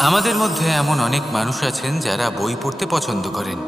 আমাদের মধ্যে এমন অনেক মানুষ আছেন যারা বই পড়তে পছন্দ করেন।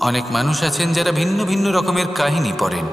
অনেক মানুষ আছেন যারা ভিন্ন ভিন্ন রকমের কাহিনী পড়েন।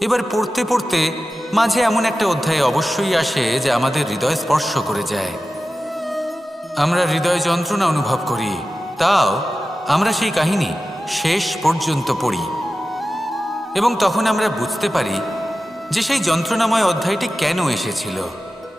এবার পড়তে পড়তে মাঝে এমন একটা অধ্যায় অবশ্যই আসে যা আমাদের হৃদয় স্পর্শ করে যায়। আমরা হৃদয় যন্ত্রণা অনুভব করি, তাও আমরা সেই কাহিনী শেষ পর্যন্ত পড়ি। এবং তখন আমরা বুঝতে পারি যে সেই যন্ত্রণাময় অধ্যায়টি কেন এসেছিল,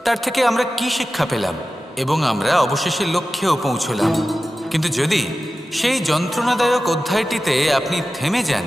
তার থেকে আমরা কি শিক্ষা পেলাম। এবং আমরা অবশেষে লক্ষ্যেও পৌঁছলাম। কিন্তু যদি সেই যন্ত্রণাদায়ক অধ্যায়টিতে আপনি থেমে যান,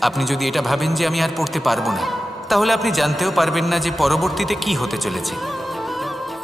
আপনি যদি এটা ভাবেন যে আমি আর পড়তে পারব না, তাহলে আপনি জানতেও পারবেন না যে পরবর্তীতে কি হতে চলেছে।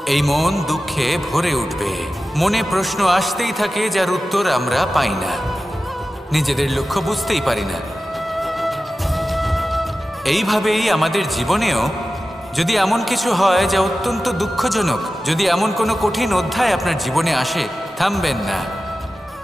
এই মন দুঃখে ভরে উঠবে। মনে প্রশ্ন আসতেই থাকে, যার উত্তর আমরা পাই না। নিজেদের লক্ষ্য বুঝতেই পারি না। এইভাবেই আমাদের জীবনেও যদি এমন কিছু হয় যা অত্যন্ত দুঃখজনক, যদি এমন কোনো কঠিন অধ্যায় আপনার জীবনে আসে, থামবেন না।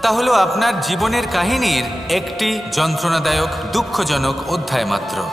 তাহলে আপনার জীবনের কাহিনীর একটি যন্ত্রণাদায়ক, দুঃখজনক অধ্যায় মাত্র।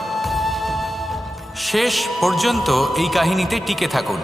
শেষ পর্যন্ত এই কাহিনীতে টিকে থাকুন,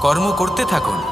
কর্ম করতে থাকুন।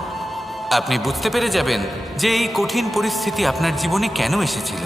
আপনি বুঝতে পেরে যাবেন যে এই কঠিন পরিস্থিতি আপনার জীবনে কেন এসেছিল।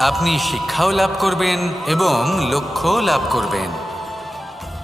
আপনি শিক্ষাও লাভ করবেন এবং লক্ষ্যও লাভ করবেন।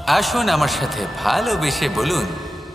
আসুন আমার সাথে ভালোবেসে বলুন,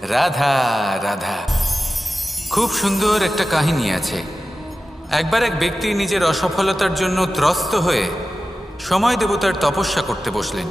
রাধা রাধা। খুব সুন্দর একটা কাহিনী আছে। একবার এক ব্যক্তি নিজের অসফলতার জন্য ত্রস্ত হয়ে সময় দেবতার তপস্যা করতে বসলেন।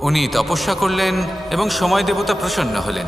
উনি তপস্যা করলেন এবং সময় দেবতা প্রসন্ন হলেন।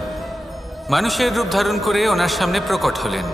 মানুষের রূপ ধারণ করে ওনার সামনে প্রকট হলেন।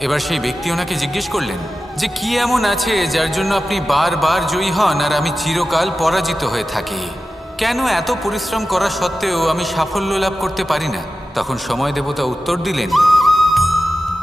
এবার সেই ব্যক্তি ওনাকে জিজ্ঞেস করলেন যে, কি এমন আছে যার জন্য আপনি বারবার জয়ী হন আর আমি চিরকাল পরাজিত হয়ে থাকি? কেন এত পরিশ্রম করা সত্ত্বেও আমি সাফল্য লাভ করতে পারি না? তখন সময় দেবতা উত্তর দিলেন,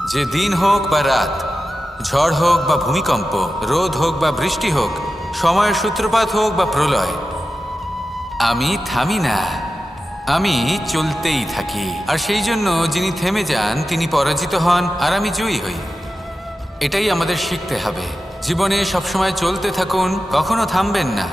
যে দিন হোক বা রাত, ঝড় হোক বা ভূমিকম্প, রোদ হোক বা বৃষ্টি হোক, সময়ের সূত্রপাত হোক বা প্রলয়, আমি থামি না, আমি চলতেই থাকি। আর সেই জন্য যিনি থেমে যান, তিনি পরাজিত হন, আর আমি জয়ী হই। এটাই আমাদের শিখতে হবে। জীবনে সবসময় চলতে থাকুন, কখনো থামবেন না।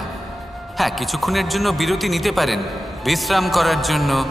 হ্যাঁ কিছুক্ষণের জন্য বিরতি নিতে পারেন। বিশ্রাম করার জন্য,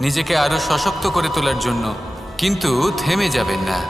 নিজেকে আরও সশক্ত করে তোলার জন্য। কিন্তু থেমে যাবেন না।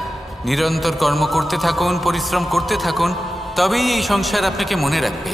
নিরন্তর কর্ম করতে থাকুন, পরিশ্রম করতে থাকুন, তবেই এই সংসার আপনাকে মনে রাখবে।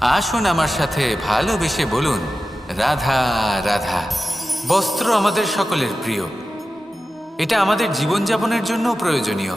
আসুন আমার সাথে ভালোবেসে বলুন, রাধা রাধা, বস্ত্র আমাদের সকলের প্রিয়। এটা আমাদের জীবনযাপনের জন্য প্রয়োজনীয়।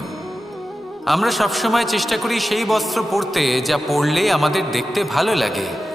আমরা সবসময় চেষ্টা করি সেই বস্ত্র পরতে, যা পরলে আমাদের দেখতে ভালো লাগে।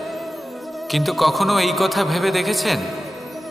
কিন্তু কখনো এই কথা ভেবে দেখেছেন?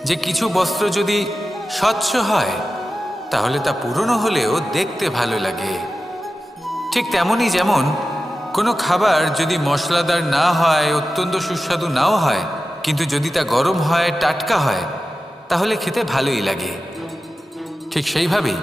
যে কিছু বস্ত্র যদি স্বচ্ছ হয়, তাহলে তা পুরনো হলেও দেখতে ভালো লাগে। ঠিক তেমনই যেমন কোনো খাবার যদি মশলাদার না হয়, অত্যন্ত সুস্বাদু নাও হয়, কিন্তু যদি তা গরম হয়, টাটকা হয়, তাহলে খেতে ভালোই লাগে। ঠিক সেইভাবেই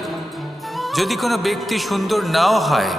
যদি কোনো ব্যক্তি সুন্দর নাও হয়,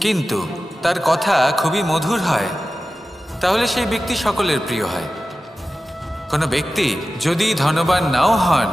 কিন্তু তার কথা খুবই মধুর হয় তাহলে সেই ব্যক্তি সকলের প্রিয় হয়। কোনো ব্যক্তি যদি ধনবান নাও হন,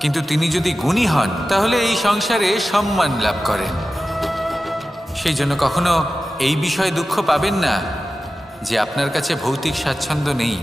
কিন্তু তিনি যদি গুণী হন, তাহলে এই সংসারে সম্মান লাভ করেন। সেই জন্য কখনো এই বিষয়ে দুঃখ পাবেন না যে আপনার কাছে ভৌতিক স্বাচ্ছন্দ্য নেই।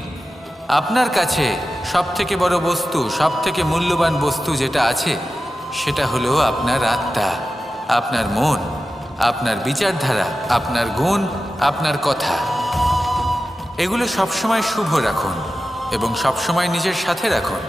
আপনার কাছে সব থেকে বড় বস্তু সব থেকে মূল্যবান বস্তু যেটা আছে, সেটা হলো আপনার আত্মা, আপনার মন, আপনার বিচারধারা, আপনার গুণ, আপনার কথা। এগুলো সবসময় শুভ রাখুন এবং সবসময় নিজের সাথে রাখুন।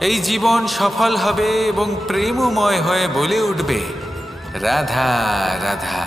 এই জীবন সফল হবে এবং প্রেমময় হয়ে বলে উঠবে, রাধা রাধা।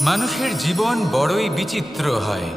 মানুষের জীবন বড়ই বিচিত্র হয়।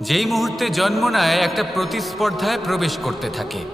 যেই মুহূর্তে জন্ম নেয়, একটা প্রতিস্পর্ধায় প্রবেশ করতে থাকে।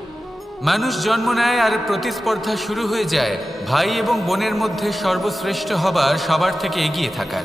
মানুষ জন্ম নেয় আর প্রতিস্পর্ধা শুরু হয়ে যায় ভাই এবং বোনের মধ্যে সর্বশ্রেষ্ঠ হবার, সবার থেকে এগিয়ে থাকার।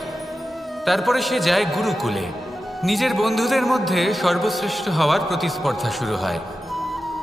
তারপরে সে যায় গুরুকুলে। নিজের বন্ধুদের মধ্যে সর্বশ্রেষ্ঠ হওয়ার প্রতিস্পর্ধা শুরু হয়।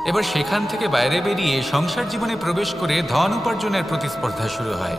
এবার সেখান থেকে বাইরে বেরিয়ে সংসার জীবনে প্রবেশ করে ধন উপার্জনের প্রতিস্পর্ধা শুরু হয়।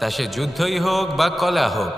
তা সে যুদ্ধই হোক বা কলা হোক,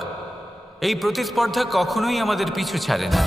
এই প্রতিস্পর্ধা কখনোই আমাদের পিছু ছাড়ে না।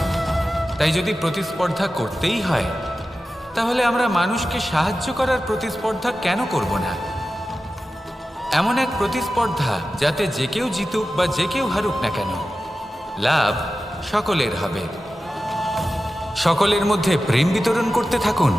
তাই যদি প্রতিস্পর্ধা করতেই হয়, তাহলে আমরা মানুষকে সাহায্য করার প্রতিস্পর্ধা কেন করব না? এমন এক প্রতিস্পর্ধা যাতে যে কেউ জিতুক বা যে কেউ হারুক না কেন, লাভ সকলের হবে। সকলের মধ্যে প্রেম বিতরণ করতে থাকুন,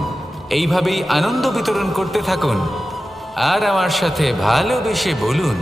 এইভাবেই আনন্দ বিতরণ করতে থাকুন। আর আমার সাথে ভালোবেসে বলুন,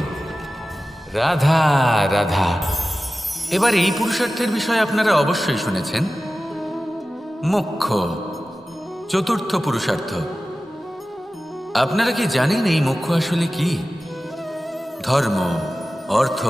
রাধা রাধা। এবার এই পুরুষার্থের বিষয়ে আপনারা অবশ্যই শুনেছেন। মুখ্য, চতুর্থ পুরুষার্থ। আপনারা কি জানেন এই মুখ্য আসলে কি? ধর্ম, অর্থ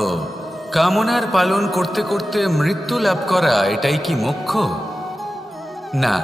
কামনার পালন করতে করতে মৃত্যু লাভ করা, এটাই কি মোক্ষ? না।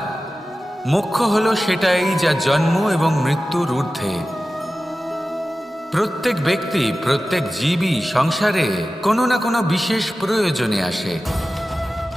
মোক্ষ হল সেটাই যা জন্ম এবং মৃত্যুর ঊর্ধ্বে। প্রত্যেক ব্যক্তি, প্রত্যেক জীবই সংসারে কোনো না কোনো বিশেষ প্রয়োজনে আসে।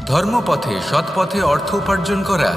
ধর্মপথে, সৎপথে অর্থ উপার্জন করা।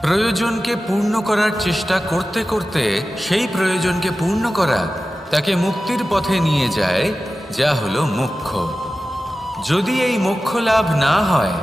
প্রয়োজনকে পূর্ণ করার চেষ্টা করতে করতে সেই প্রয়োজনকে পূর্ণ করা তাকে মুক্তির পথে নিয়ে যায় যা হলো মোক্ষ যদি এই মোক্ষ লাভ না হয়,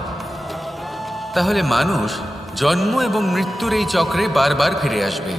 তাহলে মানুষ জন্ম এবং মৃত্যুর এই চক্রে বারবার ফিরে আসবে।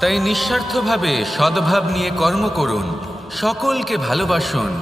তাই নিঃস্বার্থভাবে সদ্ভাব নিয়ে কর্ম করুন, সকলকে ভালোবাসুন,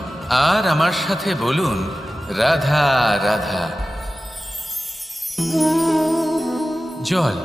আর আমার সাথে বলুন, রাধা রাধা। জল,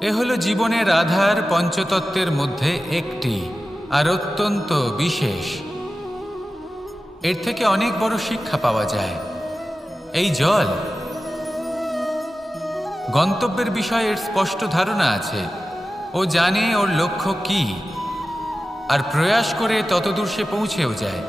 এ হলো জীবনের আধার পঞ্চতত্ত্বের মধ্যে একটি, আর অত্যন্ত বিশেষ। এর থেকে অনেক বড় শিক্ষা পাওয়া যায়। এই জল গন্তব্যের বিষয়ে এর স্পষ্ট ধারণা আছে। ও জানে ওর লক্ষ্য কি, আর প্রয়াস করে ততদূর সে পৌঁছেও যায়।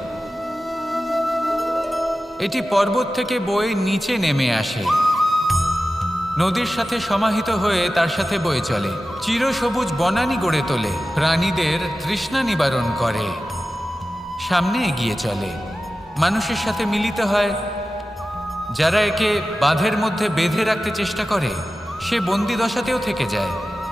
এটি পর্বত থেকে বয়ে নিচে নেমে আসে। নদীর সাথে সমাহিত হয়ে তার সাথে বয়ে চলে। চিরসবুজ বনানি গড়ে তোলে। প্রাণীদের তৃষ্ণা নিবারণ করে। সামনে এগিয়ে চলে। মানুষের সাথে মিলিত হয়। যারা একে বাঁধের মধ্যে বেঁধে রাখতে চেষ্টা করে, সে বন্দি দশাতেও থেকে যায়।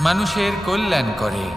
মানুষের কল্যাণ করে।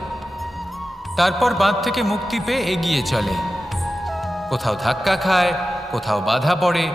তারপর বাঁধ থেকে মুক্তি পেয়ে এগিয়ে চলে। কোথাও ধাক্কা খায়, কোথাও বাধা পড়ে,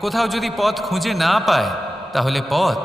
কোথাও যদি পথ খুঁজে না পায়, তাহলে পথ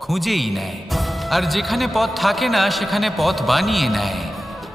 খুঁজেই নেয়। আর যেখানে পথ থাকে না, সেখানে পথ বানিয়ে নেয়।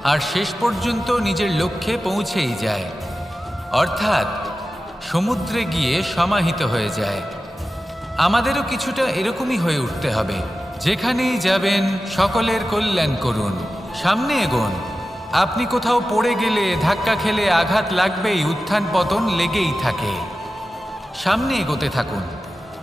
আর শেষ পর্যন্ত নিজের লক্ষ্যে পৌঁছেই যায়। অর্থাৎ সমুদ্রে গিয়ে সমাহিত হয়ে যায়। আমাদেরও কিছুটা এরকমই হয়ে উঠতে হবে। যেখানেই যাবেন, সকলের কল্যাণ করুন। সামনে এগোন। আপনি কোথাও পড়ে গেলে, ধাক্কা খেলে আঘাত লাগবেই, উত্থান পতন লেগেই থাকে। সামনে এগোতে থাকুন।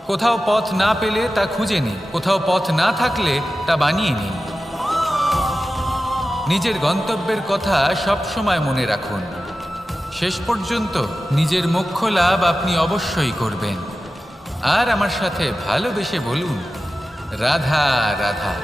কোথাও পথ না পেলে তা খুঁজে নিন। কোথাও পথ না থাকলে তা বানিয়ে নিন। নিজের গন্তব্যের কথা সব সময় মনে রাখুন। শেষ পর্যন্ত নিজের মোক্ষ লাভ আপনি অবশ্যই করবেন। আর আমার সাথে ভালোবেসে বলুন, রাধা রাধা।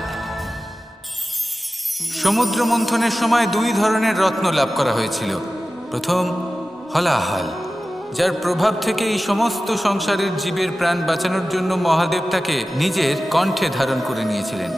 সমুদ্র মন্থনের সময় দুই ধরনের রত্ন লাভ করা হয়েছিল। প্রথম, হলাহল, যার প্রভাব থেকে এই সমস্ত সংসারের জীবের প্রাণ বাঁচানোর জন্য মহাদেব তাকে নিজের কণ্ঠে ধারণ করে নিয়েছিলেন।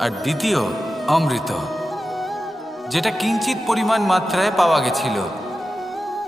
আর দ্বিতীয়, অমৃত। যেটা কিঞ্চিত পরিমাণ মাত্রায় পাওয়া গেছিল।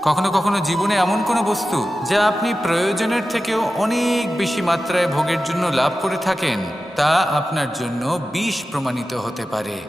কখনো কখনো জীবনে এমন কোনো বস্তু যা আপনি প্রয়োজনের থেকেও অনেক বেশি মাত্রায় ভোগের জন্য লাভ করে থাকেন, তা আপনার জন্য বিষ প্রমাণিত হতে পারে।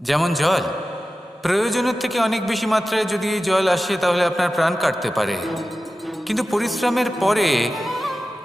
যেমন জল। প্রয়োজনের থেকে অনেক বেশি মাত্রায় যদি এই জল আসে, তাহলে আপনার প্রাণ কাটতে পারে। কিন্তু পরিশ্রমের পরে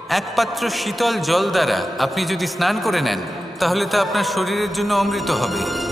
এক পাত্র শীতল জল দ্বারা আপনি যদি স্নান করে নেন, তাহলে তা আপনার শরীরের জন্য অমৃত হবে।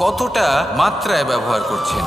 কতটা মাত্রায় ব্যবহার করছেন?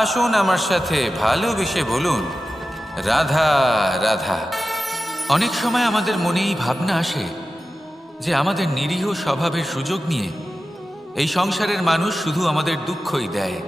আসুন আমার সাথে ভালোবেসে বলুন, রাধা রাধা। অনেক সময় আমাদের মনে এই ভাবনা আসে যে আমাদের নিরীহ স্বভাবের সুযোগ নিয়ে এই সংসারের মানুষ শুধু আমাদের দুঃখই দেয়।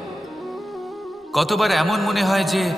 কতবার এমন মনে হয় যে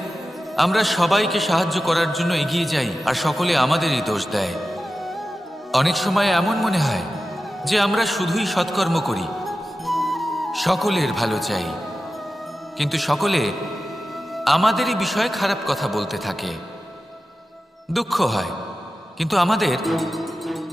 আমরা সবাইকে সাহায্য করার জন্য এগিয়ে যাই আর সকলে আমাদেরই দোষ দেয়। অনেক সময় এমন মনে হয় যে আমরা শুধুই সৎকর্ম করি। সকলের ভালো চাই। কিন্তু সকলে আমাদেরই বিষয়ে খারাপ কথা বলতে থাকে। দুঃখ হয়, কিন্তু আমাদের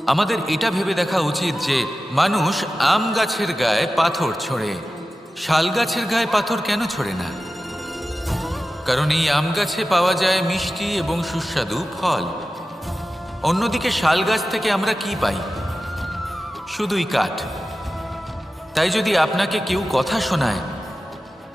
আমাদের এটা ভেবে দেখা উচিত যে মানুষ আম গাছের গায়ে পাথর ছোড়ে। শাল গাছের গায়ে পাথর কেন ছোড়ে না? কারণ এই আম গাছে পাওয়া যায় মিষ্টি এবং সুস্বাদু ফল। অন্যদিকে শাল গাছ থেকে আমরা কি পাই? শুধুই কাঠ। তাই যদি আপনাকে কেউ কথা শোনায়,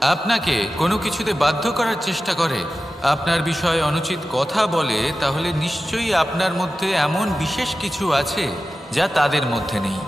আপনাকে কোনো কিছুতে বাধ্য করার চেষ্টা করে, আপনার বিষয়ে অনুচিত কথা বলে, তাহলে নিশ্চয়ই আপনার মধ্যে এমন বিশেষ কিছু আছে যা তাদের মধ্যে নেই।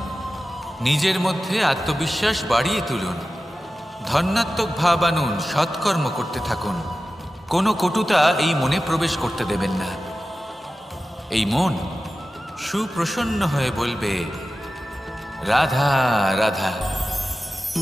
নিজের মধ্যে আত্মবিশ্বাস বাড়িয়ে তুলুন। ধন্যাত্মক ভাব আনুন, সৎকর্ম করতে থাকুন। কোনো কটুতা এই মনে প্রবেশ করতে দেবেন না। এই মন সুপ্রসন্ন হয়ে বলবে, রাধা রাধা।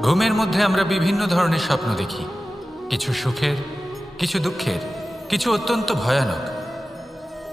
ঘুমের মধ্যে আমরা বিভিন্ন ধরনের স্বপ্ন দেখি। কিছু সুখের, কিছু দুঃখের, কিছু অত্যন্ত ভয়ানক।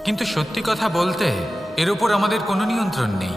কিন্তু সত্যি কথা বলতে, এর উপর আমাদের কোনো নিয়ন্ত্রণ নেই।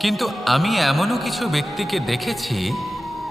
কিন্তু আমি এমনও কিছু ব্যক্তিকে দেখেছি,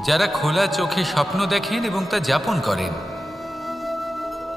যারা খোলা চোখে স্বপ্ন দেখেন এবং তা যাপন করেন।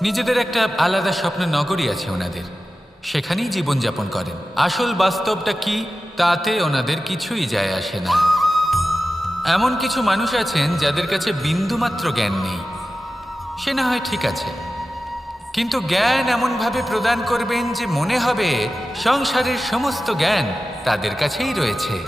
নিজেদের একটা আলাদা স্বপ্ন নগরী আছে ওনাদের। সেখানেই জীবনযাপন করেন। আসল বাস্তবটা কি, তাতে ওনাদের কিছুই যায় আসে না। এমন কিছু মানুষ আছেন যাদের কাছে বিন্দুমাত্র জ্ঞান নেই। সে না হয় ঠিক আছে। কিন্তু জ্ঞান এমনভাবে প্রদান করবেন যে মনে হবে সংসারের সমস্ত জ্ঞান তাদের কাছেই রয়েছে।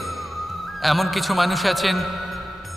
এমন কিছু মানুষ আছেন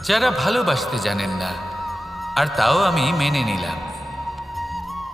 যারা ভালোবাসতে জানেন না, আর তাও আমি মেনে নিলাম।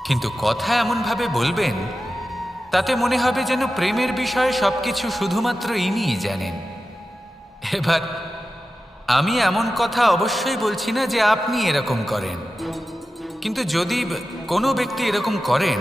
কিন্তু কথা এমনভাবে বলবেন তাতে মনে হবে যেন প্রেমের বিষয়ে সবকিছু শুধুমাত্র ইনিই জানেন। এবার, আমি এমন কথা অবশ্যই বলছি না যে আপনি এরকম করেন। কিন্তু যদি কোনো ব্যক্তি এরকম করেন,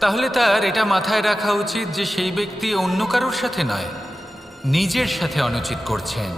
তাহলে তার এটা মাথায় রাখা উচিত যে সেই ব্যক্তি অন্য কারোর সাথে নয়, নিজের সাথে অনুচিত করছেন।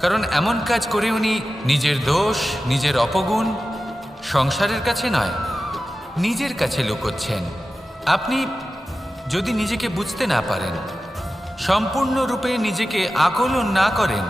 কারণ এমন কাজ করে উনি নিজের দোষ, নিজের অপগুণ সংসারের কাছে নয়, নিজের কাছে লুকোচ্ছেন। আপনি যদি নিজেকে বুঝতে না পারেন, সম্পূর্ণরূপে নিজেকে আকলন না করেন,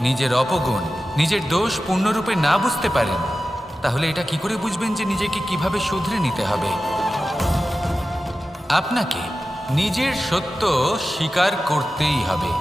নিজের অপগুণ, নিজের দোষ পূর্ণরূপে না বুঝতে পারেন, তাহলে এটা কি করে বুঝবেন যে নিজেকে কীভাবে শুধরে নিতে হবে? আপনাকে নিজের সত্য স্বীকার করতেই হবে।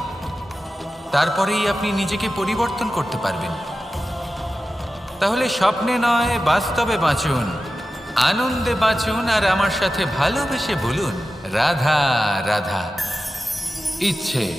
তারপরেই আপনি নিজেকে পরিবর্তন করতে পারবেন। তাহলে স্বপ্নে নয়, বাস্তবে বাঁচুন। আনন্দে বাঁচুন আর আমার সাথে ভালোবেসে বলুন, রাধা রাধা। ইচ্ছে,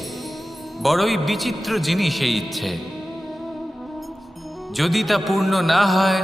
বড়ই বিচিত্র জিনিস এই ইচ্ছে। যদি তা পূর্ণ না হয়,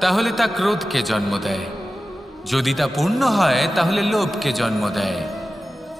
তাহলে তা ক্রোধকে জন্ম দেয়। যদি তা পূর্ণ হয়, তাহলে লোভকে জন্ম দেয়।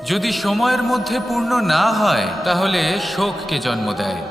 যদি সময়ের মধ্যে পূর্ণ না হয়, তাহলে শোককে জন্ম দেয়।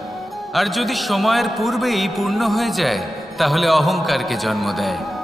আর যদি সময়ের পূর্বেই পূর্ণ হয়ে যায়, তাহলে অহংকারকে জন্ম দেয়।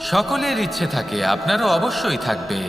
সকলের ইচ্ছে থাকে, আপনারও অবশ্যই থাকবে,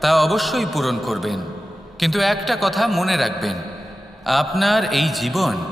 তা অবশ্যই পূরণ করবেন। কিন্তু একটা কথা মনে রাখবেন, আপনার এই জীবন,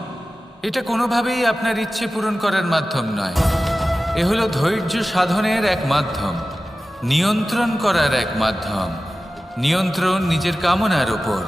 এটা কোনোভাবেই আপনার ইচ্ছে পূরণ করার মাধ্যম নয়। এ হলো ধৈর্য সাধনের এক মাধ্যম, নিয়ন্ত্রণ করার এক মাধ্যম, নিয়ন্ত্রণ নিজের কামনার ওপর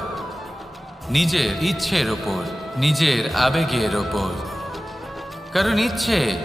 নিজের ইচ্ছের ওপর নিজের আবেগের ওপর কারণ ইচ্ছে,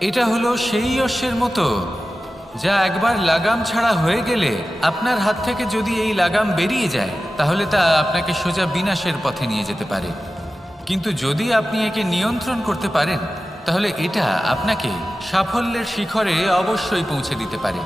এটা হলো সেই অশ্বের মতো। যা একবার লাগাম ছাড়া হয়ে গেলে আপনার হাত থেকে যদি এই লাগাম বেরিয়ে যায়, তাহলে তা আপনাকে সোজা বিনাশের পথে নিয়ে যেতে পারে। কিন্তু যদি আপনি একে নিয়ন্ত্রণ করতে পারেন, তাহলে এটা আপনাকে সাফল্যের শিখরে অবশ্যই পৌঁছে দিতে পারে।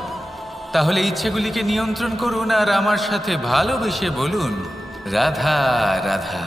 তাহলে ইচ্ছেগুলিকে নিয়ন্ত্রণ করুন আর আমার সাথে ভালোবেসে বলুন, রাধা রাধা।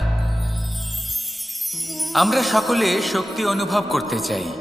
আমরা সকলে শক্তি অনুভব করতে চাই।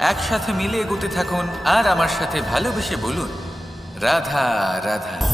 একসাথে মিলে এগোতে থাকুন আর আমার সাথে ভালোবেসে বলুন, রাধা রাধা।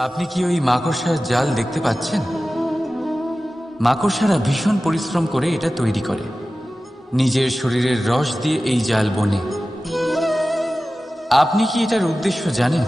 আপনি কি ওই মাকড়সার জাল দেখতে পাচ্ছেন? মাকড়সারা ভীষণ পরিশ্রম করে এটা তৈরি করে। নিজের শরীরের রস দিয়ে এই জাল বনে। আপনি কি এটার উদ্দেশ্য জানেন?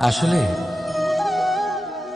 আসলে,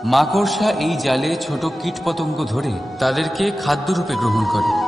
মাকড়সা এই জালে ছোট কীটপতঙ্গ ধরে তাদেরকে খাদ্যরূপে গ্রহণ করে।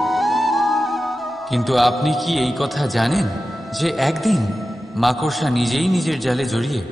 কিন্তু আপনি কি এই কথা জানেন যে একদিন মাকড়সা নিজেই নিজের জালে জড়িয়ে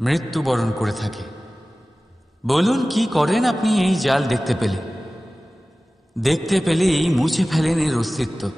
মৃত্যুবরণ করে থাকে? বলুন, কি করেন আপনি এই জাল দেখতে পেলে? দেখতে পেলেই মুছে ফেলেন এর অস্তিত্ব,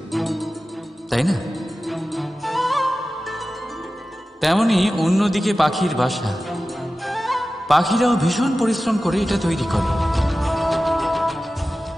তাই না? তেমনি অন্যদিকে পাখির বাসা। পাখিরাও ভীষণ পরিশ্রম করে এটা তৈরি করে।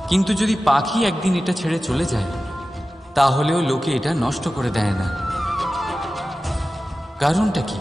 কিন্তু যদি পাখি একদিন এটা ছেড়ে চলে যায় তাহলেও লোকে এটা নষ্ট করে দেয় না। কারণটা কি?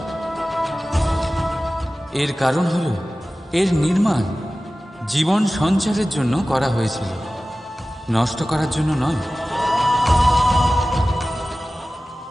এর কারণ হল, এর নির্মাণ জীবন সঞ্চারের জন্য করা হয়েছিল। নষ্ট করার জন্য নয়।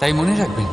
তাই মনে রাখবেন,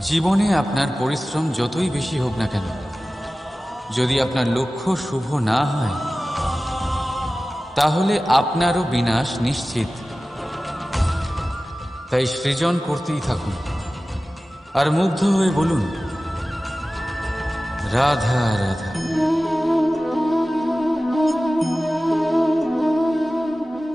জীবনে আপনার পরিশ্রম যতই বেশি হোক না কেন, যদি আপনার লক্ষ্য শুভ না হয়, তাহলে আপনারও বিনাশ নিশ্চিত। তাই সৃজন করতেই থাকুন। আর মুগ্ধ হয়ে বলুন, রাধা রাধা।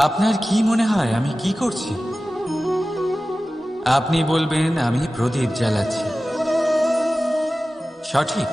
আপনার কি মনে হয়, আমি কি করছি? আপনি বলবেন, আমি প্রদীপ জ্বালাচ্ছি। সঠিক।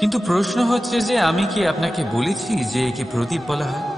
কিন্তু প্রশ্ন হচ্ছে যে, আমি কি আপনাকে বলেছি যে একে প্রদীপ বলা হয়?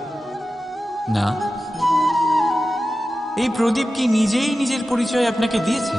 না। এই প্রদীপ কি নিজেই নিজের পরিচয় আপনাকে দিয়েছে?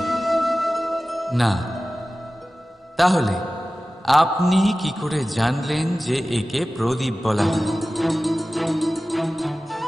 না। তাহলে, আপনি কি করে জানলেন যে একে প্রদীপ বলা হয়?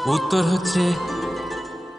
উত্তর হচ্ছে,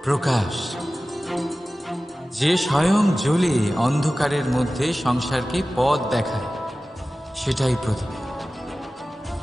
প্রকাশ। যে স্বয়ং জ্বলে অন্ধকারের মধ্যে সংসারকে পথ দেখায়, সেটাই প্রদীপ,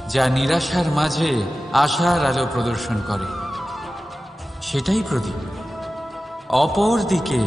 যা নিরাশার মাঝে আশার আলো প্রদর্শন করে। সেটাই প্রদীপ। অপর দিকে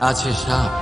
আছে সাপ,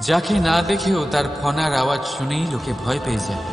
যাকে না দেখেও তার ফনার আওয়াজ শুনেই লোকে ভয় পেয়ে যায়।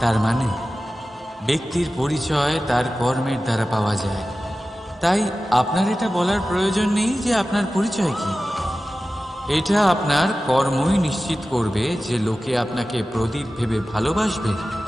তার মানে ব্যক্তির পরিচয় তার কর্মের দ্বারা পাওয়া যায়। তাই আপনার এটা বলার প্রয়োজন নেই যে আপনার পরিচয় কি। এটা আপনার কর্মই নিশ্চিত করবে যে লোকে আপনাকে প্রদীপ ভেবে ভালোবাসবে।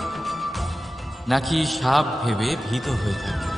নাকি সাপ ভেবে ভীত হয়ে থাকে?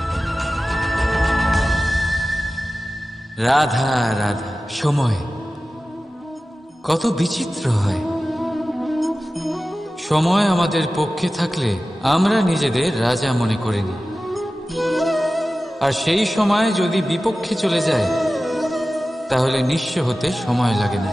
রাধা রাধা, সময়। কত বিচিত্র হয়। সময় আমাদের পক্ষে থাকলে আমরা নিজেদের রাজা মনে করে নিই আর সেই সময় যদি বিপক্ষে চলে যায়, তাহলে নিঃস্ব হতে সময় লাগে না।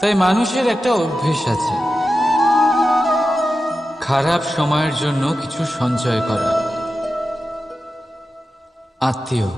তাই মানুষের একটা অভ্যেস আছে। খারাপ সময়ের জন্য কিছু সঞ্চয় করা। আত্মীয়,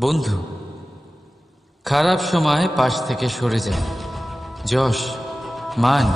বন্ধু, খারাপ সময় পাশ থেকে সরে যায়। যশ, মান,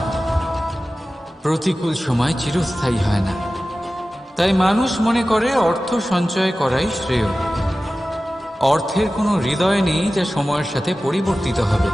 প্রতিকূল সময় চিরস্থায়ী হয় না। তাই মানুষ মনে করে অর্থ সঞ্চয় করাই শ্রেয়। অর্থের কোনো হৃদয় নেই যা সময়ের সাথে পরিবর্তিত হবে।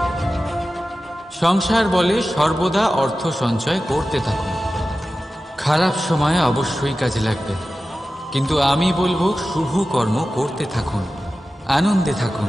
সংসার বলে সর্বদা অর্থ সঞ্চয় করতে থাকুন খারাপ সময়ে অবশ্যই কাজে লাগবে। কিন্তু আমি বলব, শুভ কর্ম করতে থাকুন, আনন্দে থাকুন।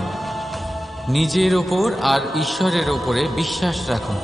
নিজের ওপর আর ঈশ্বরের ওপরে বিশ্বাস রাখুন।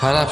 খারাপ